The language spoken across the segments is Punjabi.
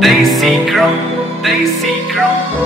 ਦੇਸੀ ਕਰੂ ਦੇਸੀ ਕਰੂ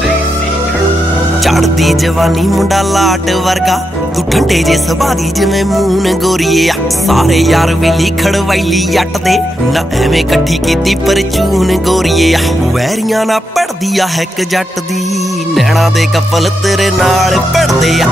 ਦੇਸੀ ਕਰੂ ਚੜਦੀ ਜਵਾਨੀ ਮੁੰਡਾ ਲਾਟ ਵਰਗਾ ਤੂੰ ਠੰਡੇ ਜੇ ਸੁਭਾਅ ਜਿਵੇਂ ਮੂਨ ਗੋਰੀਏ ਆ। ਸਾਰੇ ਯਾਰ ਵੇਲੀ ਖੜਵਾਈਲੀ ਜੱਟ ਦੇ ਨਾ ਐਵੇਂ ਇਕੱਠੀ ਕੀਤੀ ਪਰਚੂਨ ਗੋਰੀਏ ਆ। ਵੈਰੀਆਂ ਨਾ ਪੜਦੀ ਆ, ਇੱਕ ਜੱਟ ਦੀ, ਨੈਣਾ ਦੇ ਕਪਲ ਤੇਰੇ ਨਾਲ ਪੜਦੇ ਆ।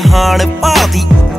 ਪਲੱਸ ਇਹ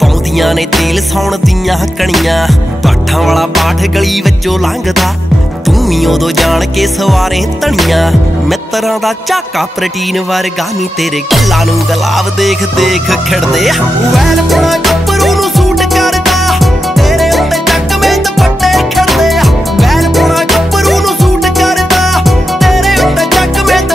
ਪਾਉਂਦੀਆਂ ਨੇ ਤੇਲ ਸੌਣ ਦੀਆਂ ਕਣੀਆਂ ਪਾਠਾਂ ਵਾਲਾ ਪਾਠ ਗਲੀ ਵਿੱਚੋਂ ਲੰਘਦਾ, ਤੂੰ ਵੀ ਉਦੋਂ ਜਾਣ ਕੇ ਸਵਾਰੇ ਧਣੀਆਂ ਮਿੱਤਰਾਂ ਦਾ ਝਾਕਾ ਪ੍ਰੋਟੀਨ ਵਰਗਾ ਨਹੀਂ ਤੇਰੇ ਗੱਲਾਂ ਨੂੰ ਗਲਾਬ ਦੇਖ ਦੇਖ ਖਿੜਦੇ ਵੈਲ ਪੁਣਾ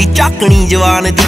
ਵਾਰਨਿੰਗ ਚਾਕਣੀ ਜਵਾਨ ਦੀ।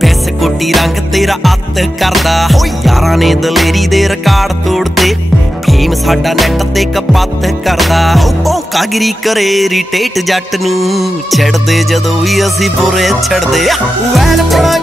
ਬੈਸ ਕੋਟੀ ਰੰਗ ਤੇਰਾ ਅੱਤ ਕਰਦਾ। ਯਾਰਾਂ ਨੇ ਦਲੇਰੀ ਦੇ ਰਿਕਾਰਡ ਤੋੜਦੇ ਫੇਮ ਸਾਡਾ ਨੈਟ ਤੇ ਕਪੱਤ ਕਰਦਾ। ਓ ਭੌਂਕਾਗਿਰੀ ਕਰੇ ਰਿਟੇਟ ਜੱਟ ਨੂੰ। ਛੱਡਦੇ ਜਦੋਂ ਵੀ ਅਸੀਂ ਬੁਰੇ ਛੱਡਦੇ ਵੈਲ ਪਣਾ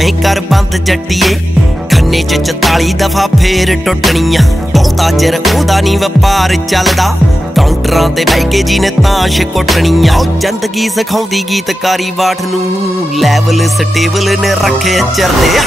ਸੂਟ ਕਰ ਬੰਦ ਜੱਟੀਏ। ਖੰਨੇ ਚ 44 ਦਫਾ ਫੇਰ ਟੁੱਟਣੀਆਂ। ਬਹੁਤਾ ਚਿਰ ਉਹਦਾ ਨਹੀਂ ਵਪਾਰ ਚੱਲਦਾ। ਕਾਊਂਟਰਾਂ ਤੇ ਬਹਿ ਕੇ ਜੀ ਨੇ ਤਾਸ਼ ਕੁੱਟਣੀਆਂ। ਉਹ ਜ਼ਿੰਦਗੀ ਸਿਖਾਉਂਦੀ ਗੀਤਕਾਰੀ ਬਾਠ ਨੂੰ। ਲੈਵਲ ਸਟੇਬਲ ਨੇ ਰੱਖੇ ਚਰਦੇ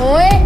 ਓਏ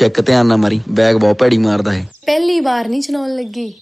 ਕਿੱਕ ਧਿਆਨ ਨਾ ਮਾਰੀ। ਬੈਗ ਬਹੁਤ ਭੈੜੀ ਮਾਰਦਾ ਹੈ ਪਹਿਲੀ ਵਾਰ ਨਹੀਂ ਚਲਾਉਣ ਲੱਗੀ।